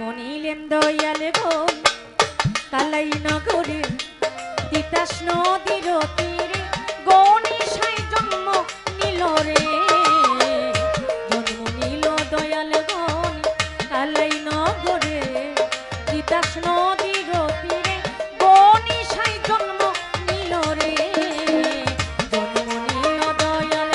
মনিলেম দয়ালে ভোম কালাই নগরে তিতাস নদীর তীরে গণেশ জন্ম নিল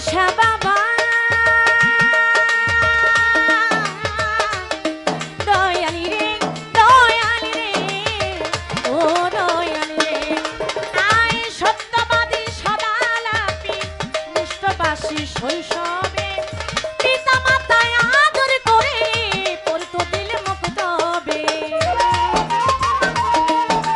সাবা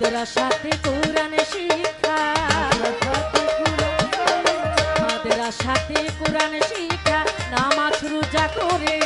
মাদরা সাথে কোরআন শিক্ষা। মাদরা সাথে কোরআন শিক্ষা নামাজ রোজা করে।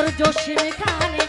তোর জসিম খানে